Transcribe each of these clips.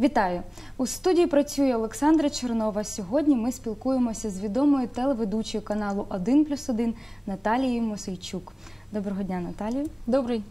Вітаю у студії. Працює Олександра Чернова. Сьогодні ми спілкуємося з відомою телеведучою каналу «1 плюс 1» Наталією Мосейчук. Доброго дня, Наталію. Добрий.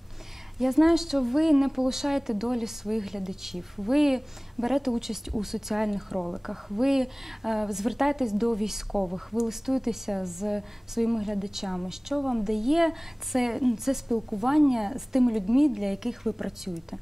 Я знаю, що ви не полишаєте долі своїх глядачів. Ви берете участь у соціальних роликах, ви е, звертаєтесь до військових, ви листуєтеся з своїми глядачами. Що вам дає це, ну, це спілкування з тими людьми, для яких ви працюєте?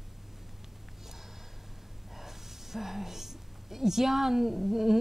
Я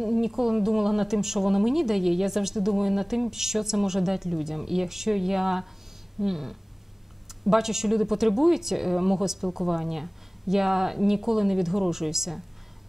ніколи не думала над тим, що воно мені дає. Я завжди думаю над тим, що це може дати людям. І якщо я бачу, що люди потребують е, мого спілкування, я ніколи не відгорожуюся.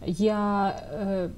Я е,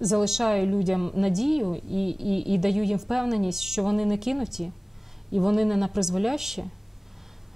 залишаю людям надію і, і, і даю їм впевненість, що вони не кинуті і вони не на призволяще.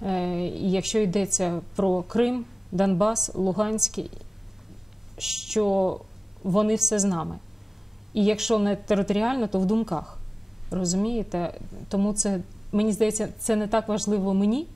Е, і якщо йдеться про Крим, Донбас, Луганський, що вони все з нами. І якщо не територіально, то в думках. Розумієте? Тому це, мені здається, це не так важливо мені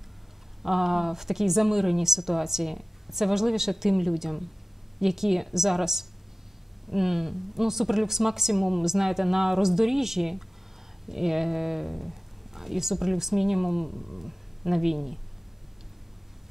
а, в такій замиреній ситуації. Це важливіше тим людям, які зараз ну, суперлюкс максимум, знаєте, на роздоріжжі е, і суперлюкс мінімум на війні.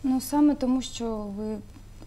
Ну саме тому, що ви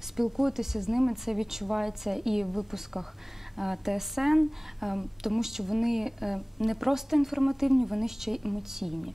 спілкуєтеся з ними, це відчувається і в випусках е, ТСН, е, тому що вони е, не просто інформативні, вони ще й емоційні.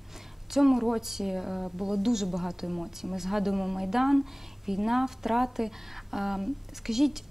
В цьому році було дуже багато емоцій. Ми згадуємо Майдан, війна, втрати. Скажіть,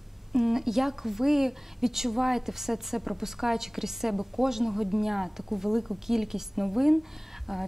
як ви відчуваєте все це, пропускаючи крізь себе кожного дня таку велику кількість новин?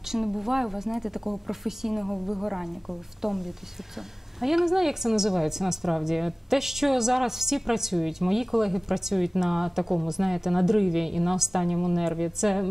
Чи не буває у вас, знаєте, такого професійного вигорання, коли втомлюєтесь від цього? А я не знаю, як це називається насправді. Те, що зараз всі працюють, мої колеги працюють на такому, знаєте, надриві і на останньому нерві. Це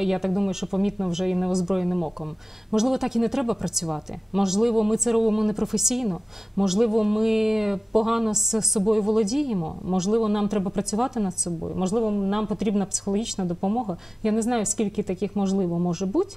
я так думаю, що помітно вже і неозброєним оком. Можливо, так і не треба працювати. Можливо, ми це робимо непрофесійно. Можливо, ми погано з собою володіємо. Можливо, нам треба працювати над собою. Можливо, нам потрібна психологічна допомога. Я не знаю, скільки таких можливо може бути.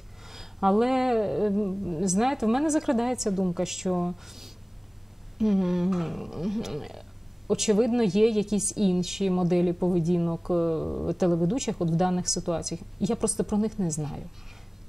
Але ем, знаєте, в мене закрадається думка, що очевидно є якісь інші моделі поведінок е, телеведучих от в даних ситуаціях. Я просто про них не знаю.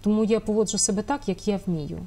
Тому я поводжу себе так, як я вмію.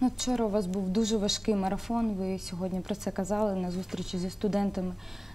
Ну, вчора у вас був дуже важкий марафон. Ви сьогодні про це казали на зустрічі зі студентами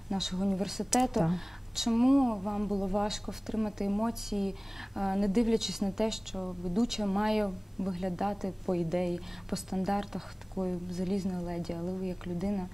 нашого університету. Так. Чому вам було важко втримати емоції, е, не дивлячись на те, що ведуча має виглядати по ідеї, по стандартах такої залізної леді, але ви як людина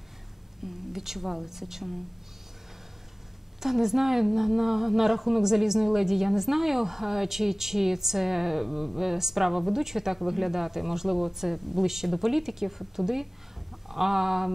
відчували це чому? Та не знаю на, на, на рахунок залізної леді. Я не знаю, е, чи, чи це е, справа ведучої так виглядати. Можливо, це ближче до політиків туди. А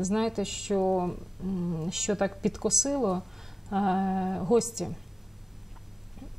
знаєте, що, що так підкосило Е, гості?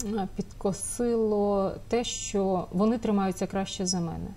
Е, Підкосило те, що вони тримаються краще за мене.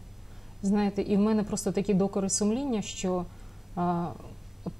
Знаєте, і в мене просто такі докори сумління, що а, от,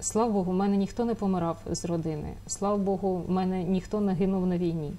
слава Богу, в мене ніхто не помирав з родини. Слава Богу, в мене ніхто не гинув на війні.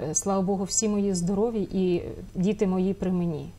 Е, Слава Богу, всі мої здорові і діти мої при мені.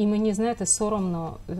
І мені, знаєте, соромно, е,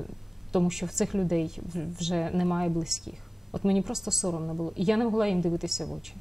тому що в цих людей вже немає близьких. От мені просто соромно було. І я не могла їм дивитися в очі.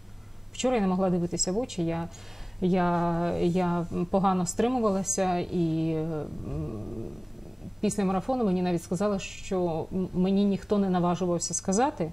Вчора я не могла дивитися в очі. Я, я, я погано стримувалася, і після марафону мені навіть сказали, що мені ніхто не наважувався сказати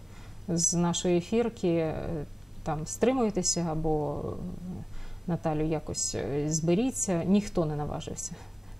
з нашої ефірки, е, там стримуйтеся або Наталю якось е, зберіться. Ніхто не наважився.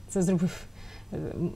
Це зробив.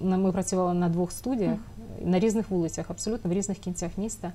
Ми працювали на двох студіях на різних вулицях, абсолютно в різних кінцях міста.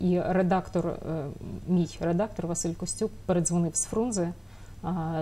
І редактор, е, мій редактор Василь Костюк передзвонив з Фрунзе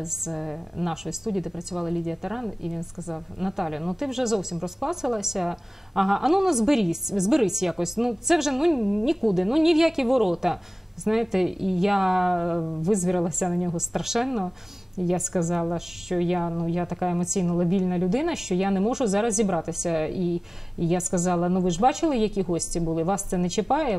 з нашої студії, де працювала Лідія Таран, і він сказав: Наталя, ну ти вже зовсім розкласилася. Ага, а ну ну зберись, зберись якось. Ну це вже ну нікуди, ну ні в які ворота. Знаєте, і я визвірилася на нього страшенно. Я сказала, що я ну я така емоційно лабільна людина, що я не можу зараз зібратися. І, і я сказала: ну ви ж бачили, які гості були? Вас це не чіпає,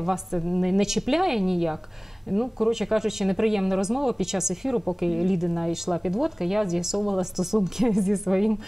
вас це не, не чіпляє ніяк. Ну, коротше кажучи, неприємна розмова під час ефіру, поки Лідина йшла підводка, я з'ясовувала стосунки зі своїм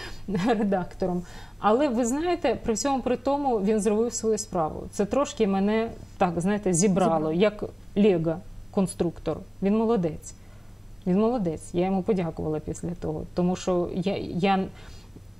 редактором. Але ви знаєте, при всьому при тому він зробив свою справу. Це трошки мене так знаєте зібрало, як Лего конструктор. Він молодець. Він молодець. Я йому подякувала після того. Тому що я, я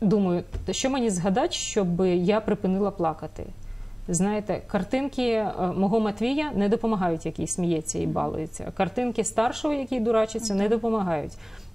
думаю, що мені згадати, щоб я припинила плакати. Знаєте, картинки е, мого Матвія не допомагають, який сміється і балується. Картинки старшого, який дурачиться, не допомагають.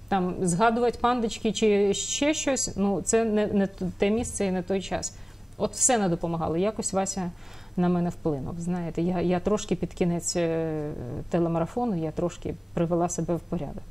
Там згадувати пандочки чи ще щось, ну це не, не те місце і не той час. От все не допомагало. Якось Вася на мене вплинув. Знаєте, я, я трошки під кінець е, телемарафону, я трошки привела себе в порядок.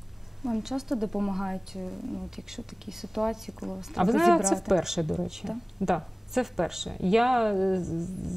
Вам часто допомагають, е, ну, от якщо такі ситуації, коли вас А треба ви знаєте, зібрати? це вперше, до речі. Так? Да, це вперше. Я е,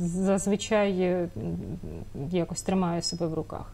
зазвичай якось тримаю себе в руках.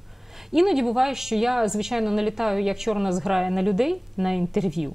Іноді буває, що я, звичайно, налітаю, як чорна зграя на людей на інтерв'ю.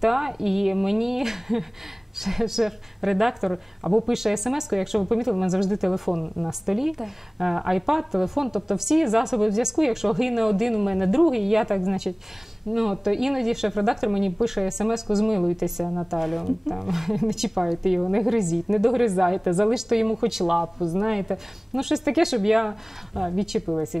Та, і мені шеф-редактор або пише смс-ку, якщо ви помітили, у мене завжди телефон на столі, е, айпад, телефон, тобто всі засоби зв'язку, якщо гине один, у мене другий, я так, значить, ну, то іноді шеф-редактор мені пише смс-ку, змилуйтеся, Наталю, там, не чіпайте його, не гризіть, не догризайте, залиште йому хоч лапу, знаєте. Ну, щось таке, щоб я е, відчепилася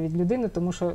від людини, тому що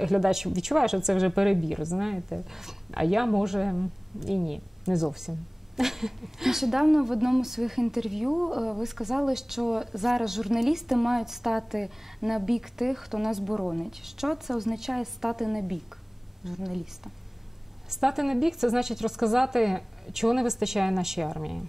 глядач відчуває, що це вже перебір, знаєте. А я, може, і ні, не зовсім. Нещодавно в одному з своїх інтерв'ю е, ви сказали, що зараз журналісти мають стати на бік тих, хто нас боронить. Що це означає стати на бік журналіста? Стати на бік це значить розказати, чого не вистачає нашій армії,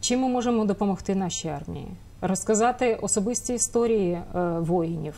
чим ми можемо допомогти нашій армії, розказати особисті історії е, воїнів,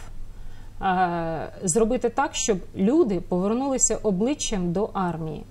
е, зробити так, щоб люди повернулися обличчям до армії,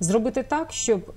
зробити так, щоб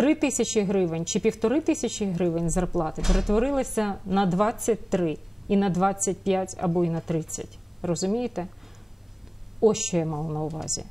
3 тисячі гривень чи півтори тисячі гривень зарплати перетворилися на 23 і на 25 або і на 30. Розумієте? Ось що я мав на увазі.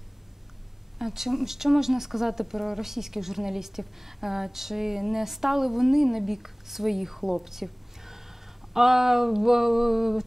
А чи що можна сказати про російських журналістів? Чи не стали вони на бік своїх хлопців? А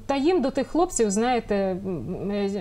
та їм до тих хлопців, знаєте,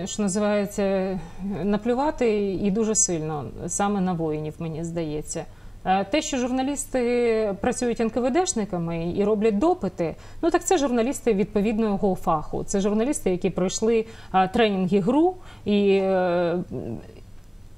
що називається, наплювати і дуже сильно, саме на воїнів, мені здається. Е, Те, що журналісти працюють НКВДшниками і роблять допити, ну так це журналісти відповідного фаху. Це журналісти, які пройшли тренінги ГРУ, і е,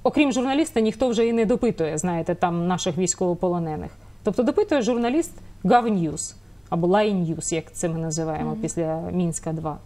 окрім журналіста, ніхто вже і не допитує, знаєте, там наших військовополонених. Тобто допитує журналіст GovNews або News, як це ми називаємо Мгм. після Мінська 2.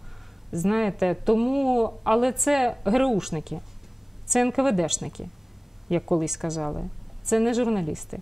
Знаєте, тому, але це ГРУшники, це НКВДшники, як колись казали. Це не журналісти.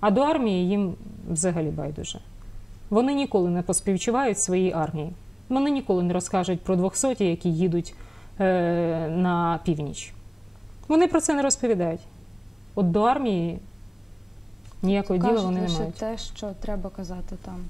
А до армії їм взагалі байдуже. Вони ніколи не поспівчувають своїй армії. Вони ніколи не розкажуть про двохсоті, які їдуть е, на північ. Вони про це не розповідають. От до армії ніякого діла Кажуть вони не мають. те, що треба казати там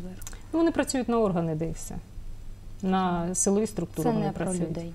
зверху. Ну, Вони працюють на органи, де і все. На силові структури Це вони не про людей.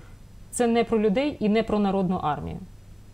Це не про людей і не про народну армію.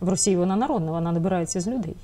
В Росії вона народна, вона набирається з людей.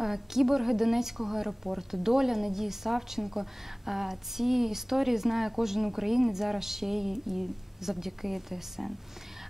Е, Кіборги Донецького аеропорту, доля Надії Савченко. Е, Ці історії знає кожен українець зараз ще й і завдяки ТСН.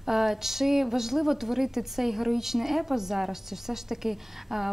Е, Чи важливо творити цей героїчний епос зараз? Чи все ж таки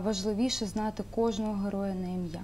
важливіше знати кожного героя на ім'я?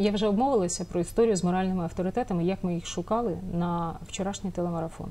Я вже обмовилася про історію з моральними авторитетами, як ми їх шукали на вчорашній телемарафон.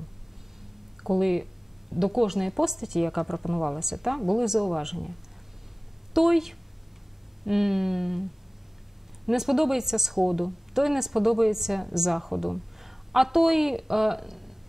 Коли до кожної постаті, яка пропонувалася, та, були зауваження. Той м, не сподобається Сходу, той не сподобається Заходу. А той е,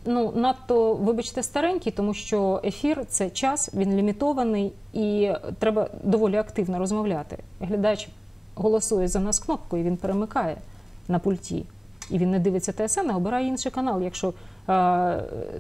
ну, надто, вибачте, старенький, тому що ефір це час, він лімітований і треба доволі активно розмовляти. Глядач голосує за нас кнопкою, він перемикає на пульті. І він не дивиться ТСН, а обирає інший канал, якщо е,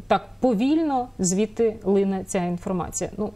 так повільно звідти лине ця інформація. Ну,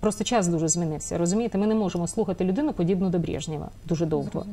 просто час дуже змінився. Розумієте, ми не можемо слухати людину подібну до Брежнєва дуже довго.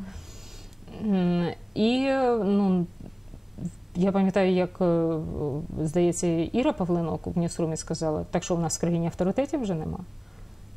І ну, Я пам'ятаю, як е, здається, Іра Павленок в Ньюсрумі сказала, так що в нас в країні авторитетів вже нема.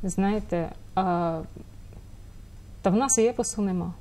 Знаєте, а, та в нас і епосу нема.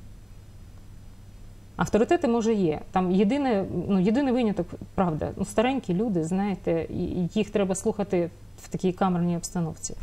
Авторитети, може, є. Там єдине, ну, єдиний виняток, правда, ну, старенькі люди, знаєте, їх треба слухати в такій камерній обстановці.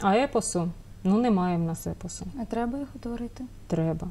А епосу, ну немає в нас епосу. А треба його творити? Треба.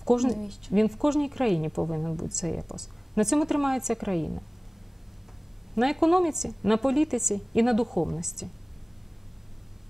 В кожній, він в кожній країні повинен бути цей епос. На цьому тримається країна. На економіці, на політиці і на духовності.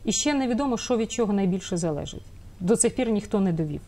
І ще невідомо, що від чого найбільше залежить. До цих пір ніхто не довів.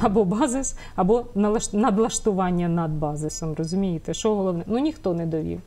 Або базис, або надлаштування над базисом. Розумієте, що головне? Ну ніхто не довів.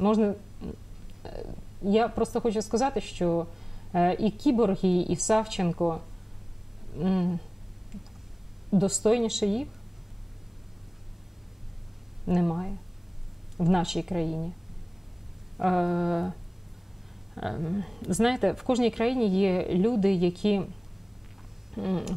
Можна. е, Я просто хочу сказати, що е, і Кіборги, і Савченко достойніше їх немає в нашій країні. Ем, Знаєте, в кожній країні є люди, які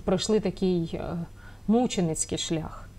пройшли такий е, мученицький шлях,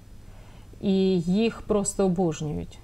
і їх просто обожнюють.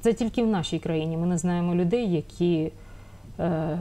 Це тільки в нашій країні. Ми не знаємо людей, які е,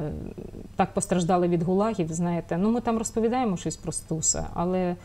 так постраждали від гулагів. Знаєте, ну ми там розповідаємо щось про Стуса, але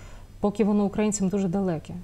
поки воно українцям дуже далеке.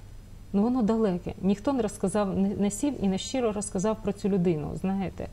Ну воно далеке. Ніхто не розказав, не сів і не щиро розказав про цю людину. Знаєте,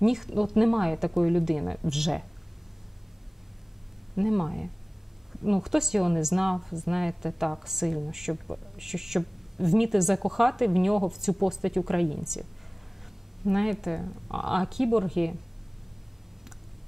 Ніх, от немає такої людини вже. Немає. Ну, хтось його не знав, знаєте, так сильно, щоб, щоб, вміти закохати в нього в цю постать українців. Знаєте, а кіборги,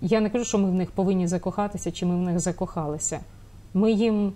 я не кажу, що ми в них повинні закохатися, чи ми в них закохалися. Ми їм,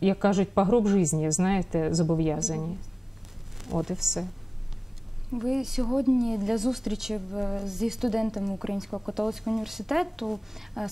як кажуть, по гроб житті, знаєте, зобов'язані. От і все. Ви сьогодні для зустрічі в- зі студентами Українського католицького університету е,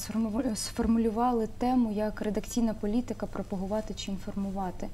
сформулювали тему як редакційна політика пропагувати чи інформувати.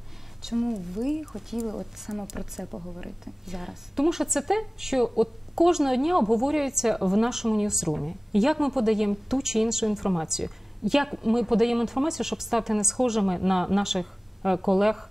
Чому ви хотіли от саме про це поговорити зараз? Тому що це те, що от кожного дня обговорюється в нашому ньюсрумі. Як ми подаємо ту чи іншу інформацію, як ми подаємо інформацію, щоб стати не схожими на наших е, колег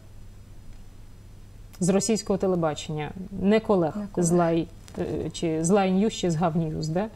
з російського телебачення, не колег, Не колег. з Лай е, чи з Лай Ньюс чи з Гав Ньюс, да?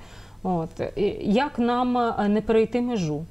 От. Як нам е, не перейти межу?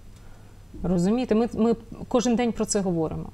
Розумієте, ми, ми кожен день про це говоримо.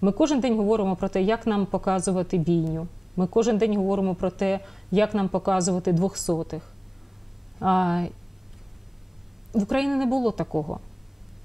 Ми кожен день говоримо про те, як нам показувати бійню. Ми кожен день говоримо про те, як нам показувати двохсотих. А, в Україні не було такого.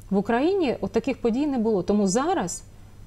В Україні от таких подій не було. Тому зараз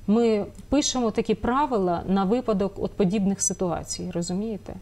ми пишемо такі правила на випадок от подібних ситуацій, розумієте?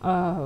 А,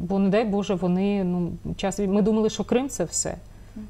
бо, не дай Боже, вони ну, час ми думали, що Крим це все.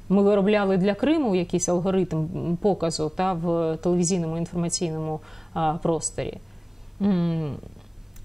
Ми виробляли для Криму якийсь алгоритм показу та в телевізійному інформаційному а, просторі.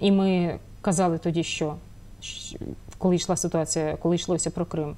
І ми казали тоді, що коли йшла ситуація, коли йшлося про Крим,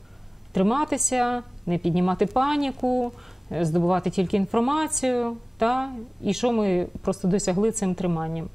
триматися, не піднімати паніку, здобувати тільки інформацію. Та? І що ми просто досягли цим триманням?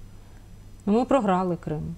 Ну, Ми програли Крим.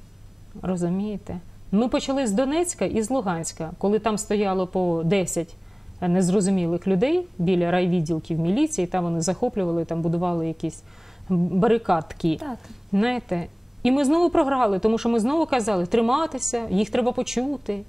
Розумієте? Ми почали з Донецька і з Луганська, коли там стояло по 10 незрозумілих людей біля райвідділків міліції, там вони захоплювали, там будували якісь барикадки. Так, Знаєте, і ми знову програли, тому що ми знову казали триматися, їх треба почути.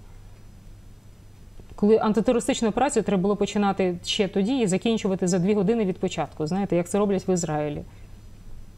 Коли антитерористичну операцію треба було починати ще тоді і закінчувати за дві години від початку, знаєте, як це роблять в Ізраїлі.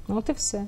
Ну, от і все.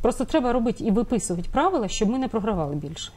Просто треба робити і виписувати правила, щоб ми не програвали більше.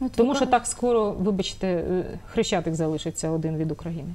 Ну, Тому що так скоро, вибачте, е, хрещатик залишиться один від України.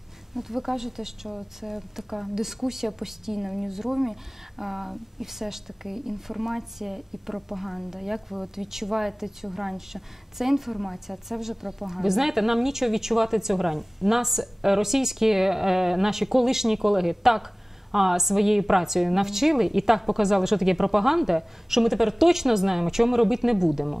От ви кажете, що це така дискусія постійна в ньюзрумі, а, і все ж таки інформація і пропаганда. Як ви от відчуваєте цю грань? Що це інформація, це вже пропаганда? Ви знаєте, нам нічого відчувати цю грань. Нас е, російські е, наші колишні колеги так а, своєю працею навчили і так показали, що таке пропаганда, що ми тепер точно знаємо, чого ми робити не будемо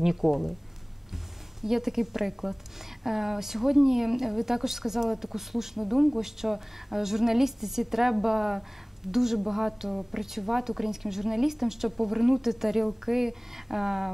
ніколи. Є такий приклад. Е, Сьогодні ви також сказали таку слушну думку, що е, журналістиці треба дуже багато працювати українським журналістам, щоб повернути тарілки е,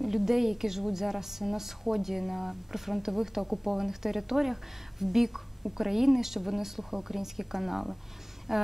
людей, які живуть зараз на сході, на прифронтових та окупованих територіях, в бік України, щоб вони слухали українські канали.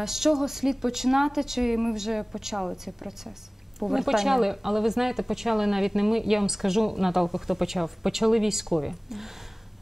З чого слід починати? Чи ми вже почали цей процес? Ми почали, але ви знаєте, почали навіть не ми. Я вам скажу, Наталко, хто почав. Почали військові.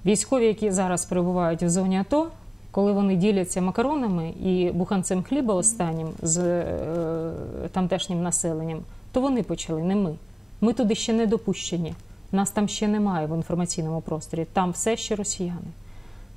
Військові, які зараз перебувають в зоні АТО, коли вони діляться макаронами і буханцем хліба останнім з е, тамтешнім населенням, то вони почали, не ми. Ми туди ще не допущені. Нас там ще немає в інформаційному просторі. Там все ще росіяни.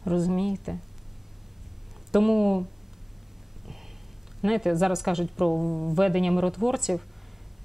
Розумієте? Тому, знаєте, зараз кажуть про введення миротворців.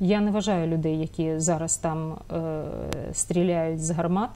Я не вважаю людей, які зараз там е, стріляють з гармат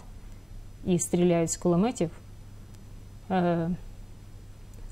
і стріляють з кулеметів е,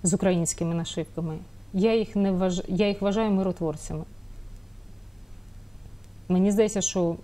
з українськими нашивками. Я їх, не вваж... я їх вважаю миротворцями. Мені здається, що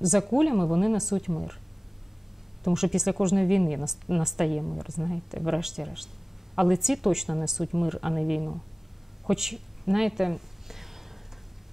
за кулями вони несуть мир. Тому що після кожної війни настає мир, знаєте, врешті-решт. Але ці точно несуть мир, а не війну. Хоч, знаєте,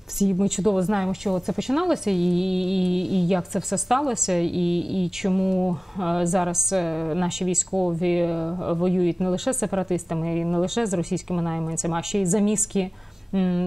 всі ми чудово знаємо, з чого це починалося, і, і, і як це все сталося, і, і чому е, зараз е, наші військові е, воюють не лише з сепаратистами, і не лише з російськими найманцями, а ще й за мізки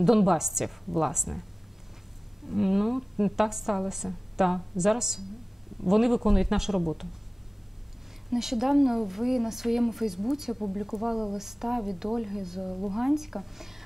донбасців, власне. Ну, так сталося. Так, зараз вони виконують нашу роботу. Нещодавно ви на своєму Фейсбуці опублікували листа від Ольги з Луганська.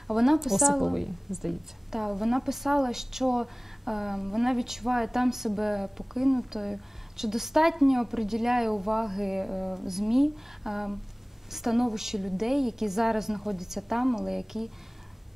Вона писала, Осипової, здається. та, вона писала, що е, вона відчуває там себе покинутою, чи достатньо приділяє уваги е, ЗМІ е, становищу людей, які зараз знаходяться там, але які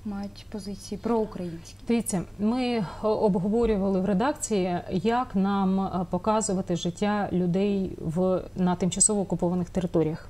мають позиції проукраїнські. Дивіться, ми обговорювали в редакції, як нам е, показувати життя людей в, на тимчасово окупованих територіях.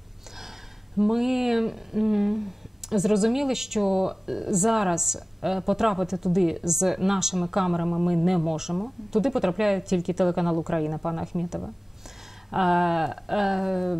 Ми зрозуміли, що е, зараз е, потрапити туди з нашими камерами ми не можемо. Туди потрапляє тільки телеканал Україна пана Ахметова. Е,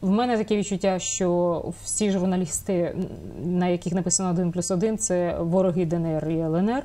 в мене таке відчуття, що всі журналісти, на яких написано 1 плюс 1, це вороги ДНР і ЛНР,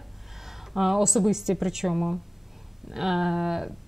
особисті причому.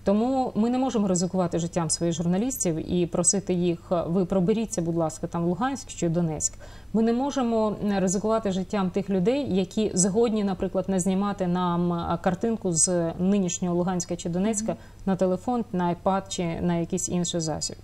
Тому ми не можемо ризикувати життям своїх журналістів і просити їх, ви проберіться, будь ласка, там Луганськ чи Донецьк. Ми не можемо ризикувати життям тих людей, які згодні, наприклад, не знімати нам картинку з нинішнього Луганська чи Донецька на телефон, на iPad чи на якийсь інший засіб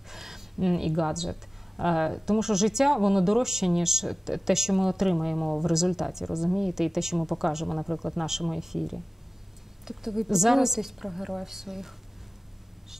і гаджет. Е, Тому що життя воно дорожче, ніж те- що ми отримаємо в результаті, розумієте, і те, що ми покажемо, наприклад, в нашому ефірі. Тобто ви Зараз- про героїв своїх,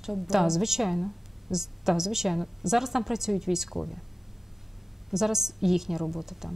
щоб Так, звичайно. Так, звичайно. Зараз там працюють військові. Зараз їхня робота там.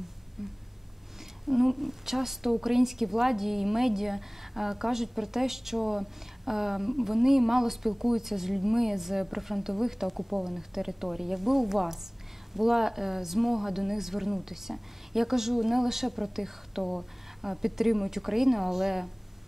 Ну, часто українській владі і медіа е, кажуть про те, що е, вони мало спілкуються з людьми з прифронтових та окупованих територій. Якби у вас була е, змога до них звернутися, я кажу не лише про тих, хто е, підтримують Україну, але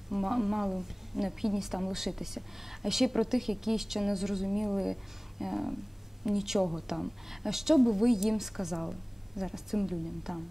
ма- мали необхідність там лишитися, а ще й про тих, які ще не зрозуміли е, нічого там. Е, Що би ви їм сказали зараз цим людям там?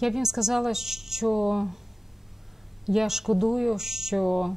Я б їм сказала, що я шкодую, що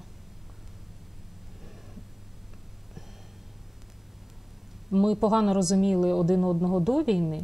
ми погано розуміли один одного до війни,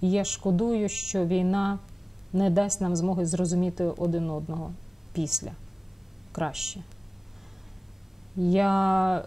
і я шкодую, що війна не дасть нам змоги зрозуміти один одного після краще. Я е,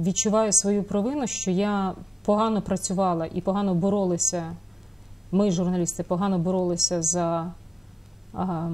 відчуваю свою провину, що я погано працювала і погано боролася ми, журналісти, погано боролися за а,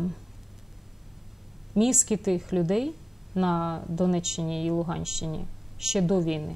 мізки тих людей на Донеччині і Луганщині ще до війни.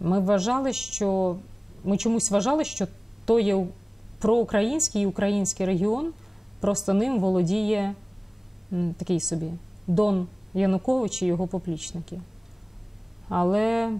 Ми вважали, що ми чомусь вважали, що то є проукраїнський і український регіон, просто ним володіє такий собі Дон Янукович і його поплічники. Але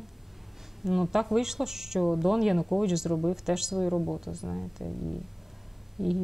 Ну, так вийшло, що Дон Янукович зробив теж свою роботу, знаєте, і, і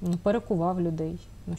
ну, перекував людей. Ну,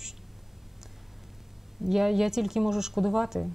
я, я тільки можу шкодувати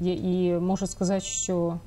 Я- і можу сказати, що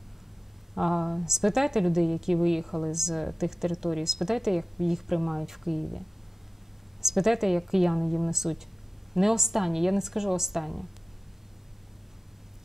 а, спитайте людей, які виїхали з тих територій, спитайте, як їх приймають в Києві. Спитайте, як кияни їм несуть. Не останні, я не скажу останнє.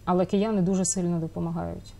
Але кияни дуже сильно допомагають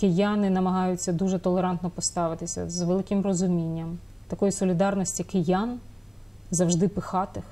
кияни намагаються дуже толерантно поставитися з великим розумінням, такої солідарності киян, завжди пихатих,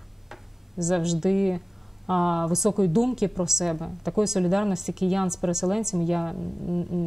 завжди а, високої думки про себе. Такої солідарності киян з переселенцями я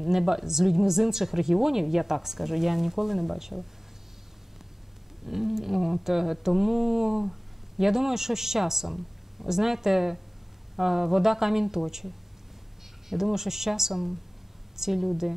не ба... з людьми з інших регіонів, я так скажу, я ніколи не бачила. От, е, тому я думаю, що з часом, знаєте, вода камінь точить. Я думаю, що з часом ці люди.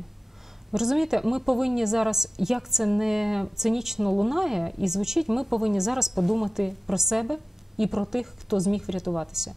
Ви розумієте, ми повинні зараз, як це не цинічно лунає і звучить, ми повинні зараз подумати про себе і про тих, хто зміг врятуватися.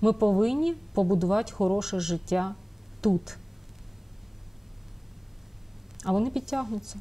Ми повинні побудувати хороше життя тут. А вони підтягнуться.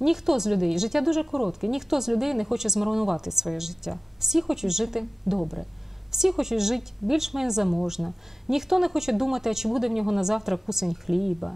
Ніхто з людей, життя дуже коротке, ніхто з людей не хоче змарнувати своє життя. Всі хочуть жити добре. Всі хочуть жити більш-менш заможно. Ніхто не хоче думати, а чи буде в нього на завтра кусень хліба.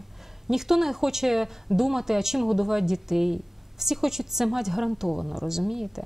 Ніхто не хоче думати, а чим годувати дітей. Всі хочуть це мати гарантовано, розумієте?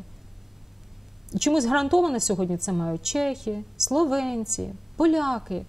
І чомусь гарантовано сьогодні це мають чехи, словенці, поляки,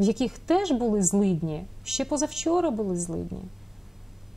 в яких теж були злидні, ще позавчора були злидні.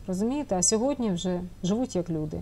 Розумієте? А сьогодні вже живуть як люди.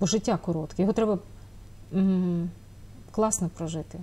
Бо життя коротке, його треба м- класно прожити,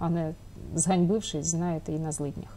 а не зганьбившись, знаєте, і на злиднях.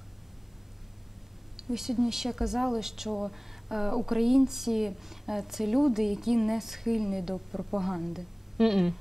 Ви сьогодні ще казали, що е, українці е, це люди, які не схильні до пропаганди. М-м.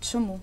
Чому?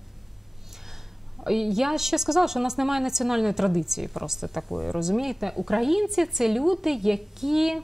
Я ще сказала, що у нас немає національної традиції просто такої, розумієте? Українці це люди, які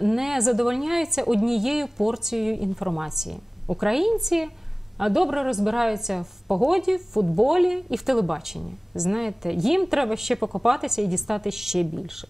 не задовольняються однією порцією інформації. Українці добре розбираються в погоді, в футболі і в телебаченні. Знаєте, їм треба ще покопатися і дістати ще більше.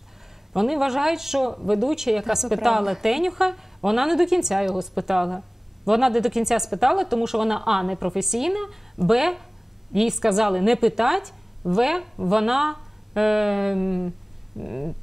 Вони вважають, що ведуча, яка Це спитала правда. Тенюха, вона не до кінця його спитала. Вона не до кінця спитала, тому що вона А не професійна, Б. Їй сказали не питать, В. Вона е,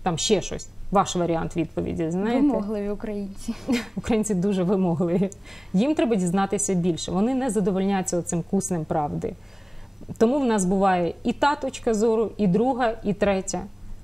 там ще щось. Ваш варіант відповіді. Знаєте, Вимогливі українці. українці дуже вимогливі. Їм треба дізнатися більше. Вони не задовольняються цим куснем правди. Тому в нас буває і та точка зору, і друга, і третя.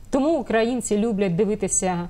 Тому українці люблять дивитися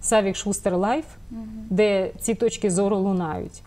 Савік Шустер Лайф, де ці точки зору лунають.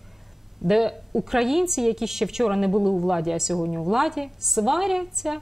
Де українці, які ще вчора не були у владі, а сьогодні у владі, сваряться,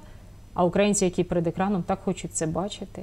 а українці, які перед екраном, так хочуть це бачити.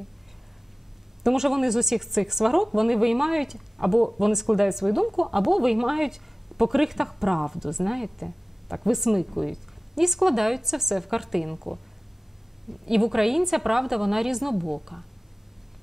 Тому що вони з усіх цих сварок вони виймають, або вони складають свою думку, або виймають по крихтах правду, знаєте, так висмикують. І складають це все в картинку. І в українця правда вона різнобока,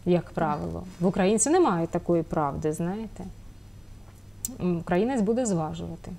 як правило. В українці немає такої правди, знаєте. Українець буде зважувати.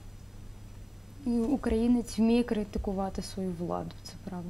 Українець вміє критикувати свою владу, це правда.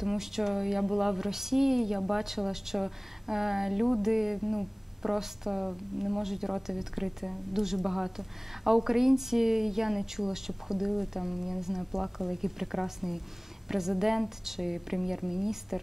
Тому що я була в Росії, я бачила, що е, люди ну, просто не можуть рота відкрити дуже багато. А українці я не чула, щоб ходили там, я не знаю, плакали, який прекрасний президент чи прем'єр-міністр,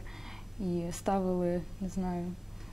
і ставили, не знаю,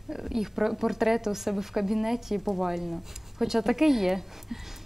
е, їх портрети у себе в кабінеті повально. Хоча таке є.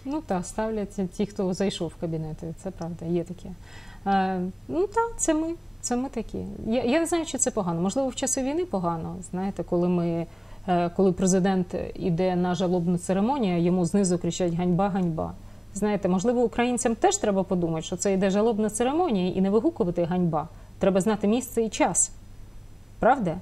Ну так, ставлять ті, хто зайшов в кабінети. Це правда, є таке. Е, ну так, це ми. Це ми такі. Я, я не знаю, чи це погано. Можливо, в часи війни погано. Знаєте, коли ми. е, Коли президент іде на жалобну церемонію, йому знизу кричать ганьба, ганьба. Знаєте, можливо, українцям теж треба подумати, що це йде жалобна церемонія і не вигукувати ганьба. Треба знати місце і час. Правда?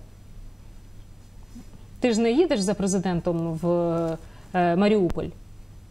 Ти ж не їдеш за президентом в е, Маріуполь,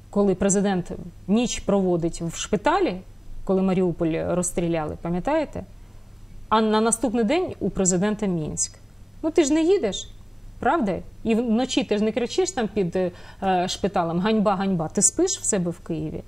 коли президент ніч проводить в шпиталі, коли Маріуполь розстріляли, пам'ятаєте? А на наступний день у президента Мінськ. Ну ти ж не їдеш, правда? І вночі ти ж не кричиш там під е, шпиталем ганьба, ганьба. Ти спиш в себе в Києві.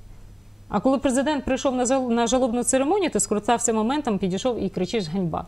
А коли президент прийшов на, жал- на жалобну церемонію, ти скористався моментом, підійшов і кричиш ганьба.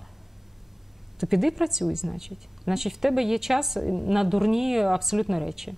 То піди працюй, значить. Значить, в тебе є час на дурні абсолютно речі.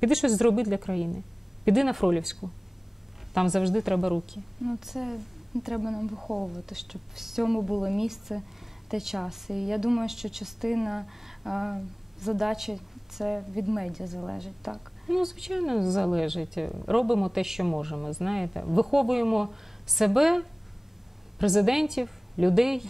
Піди щось зроби для країни. Піди на Фролівську. Там завжди треба руки. Ну, це треба нам виховувати, щоб всьому було місце та час. І я думаю, що частина а, задачі це від медіа залежить, так? Ну, звичайно, залежить. Робимо те, що можемо, знаєте. Виховуємо себе, президентів, людей.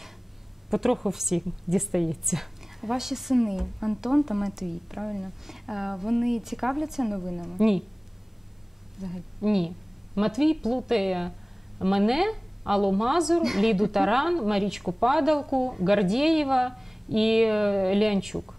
Потроху всім дістається. Ваші сини Антон та Матвій, правильно? Е, Вони цікавляться новинами Ні, взагалі? ні. Матвій плутає мене, Аллу Мазур, Ліду Таран, Марічку Падалку, Гордєєва і е, Леончук.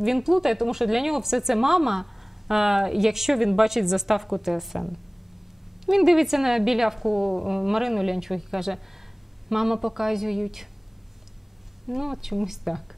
Він плутає, тому що для нього все це мама, якщо він бачить заставку ТСН. Він дивиться на білявку е, Марину Лянчук і каже: мама показують. Ну, от чомусь так.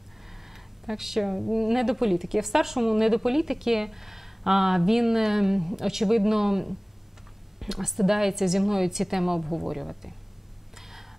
Так що не до політики. В старшому не до політики. Він, е, очевидно, стидається зі мною ці теми обговорювати.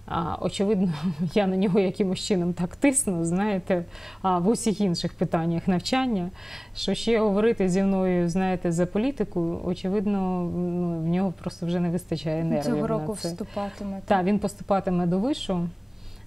А, очевидно, я на нього якимось чином так тисну, знаєте, а в усіх інших питаннях навчання, що ще говорити зі мною, знаєте, за політику, очевидно, ну, в нього просто вже не вистачає нервів. Цього року це. вступатиме. Так, він поступатиме до вишу.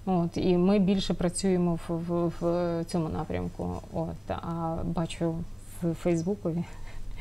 От, і ми більше працюємо в, в, в цьому напрямку. От, а бачу в Фейсбукові,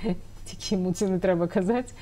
тільки йому це не треба казати.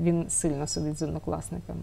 Він сильно сидить з однокласниками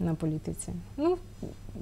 на політиці. Ну,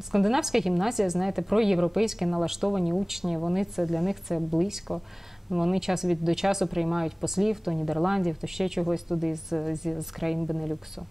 скандинавська гімназія, знаєте, проєвропейські налаштовані учні. Вони це для них це близько. Вони час від до часу приймають послів то Нідерландів, то ще чогось туди з, з, з країн Бенелюксу.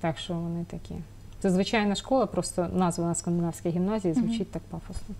Так що вони такі. Це звичайна школа, просто назва на скандинавській гімназії звучить Мгм. так пафосно.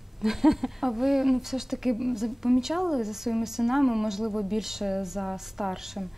А ви ну, все ж таки за- помічали за своїми синами, можливо, більше за старшим,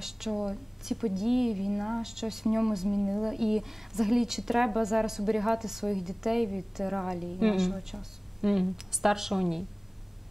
що ці події, війна, щось в ньому змінила? І взагалі, чи треба зараз оберігати своїх дітей від реалій Мгм. нашого часу? Мгм. Старшого ні.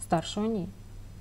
Старшого ні.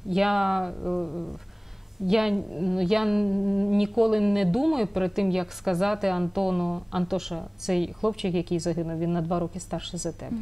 Я, е, я, ну, я ніколи не думаю перед тим, як сказати Антону, Антоша, цей хлопчик, який загинув, він на два роки старший за тебе.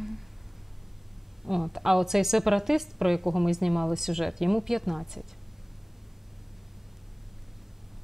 От. А оцей сепаратист, про якого ми знімали сюжет, йому 15.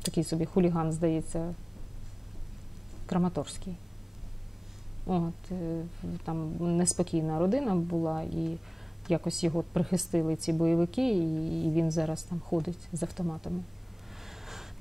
Такий собі хуліган, здається, Краматорський. От, е, там неспокійна родина була, і якось його прихистили ці бойовики, і, і він зараз там ходить з автоматами.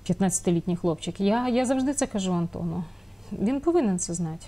15-літній хлопчик. Я, я завжди це кажу Антону. Він повинен це знати.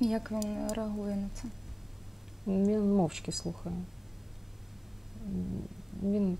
Як він реагує на це? Він мовчки слухає. Він,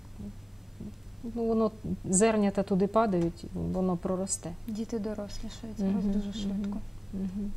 ну, воно зернята туди падають, воно проросте. Діти дорослішають зараз Мгм, дуже швидко. Мгм.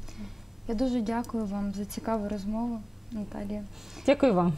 Я дуже дякую вам за цікаву розмову, Наталія. Дякую вам.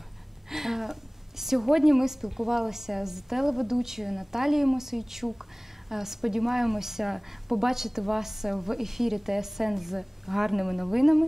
Е, Сьогодні ми спілкувалися з телеведучою Наталією Мосейчук. Е, Сподіваємося побачити вас в ефірі ТСН з гарними новинами.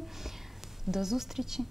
До зустрічі!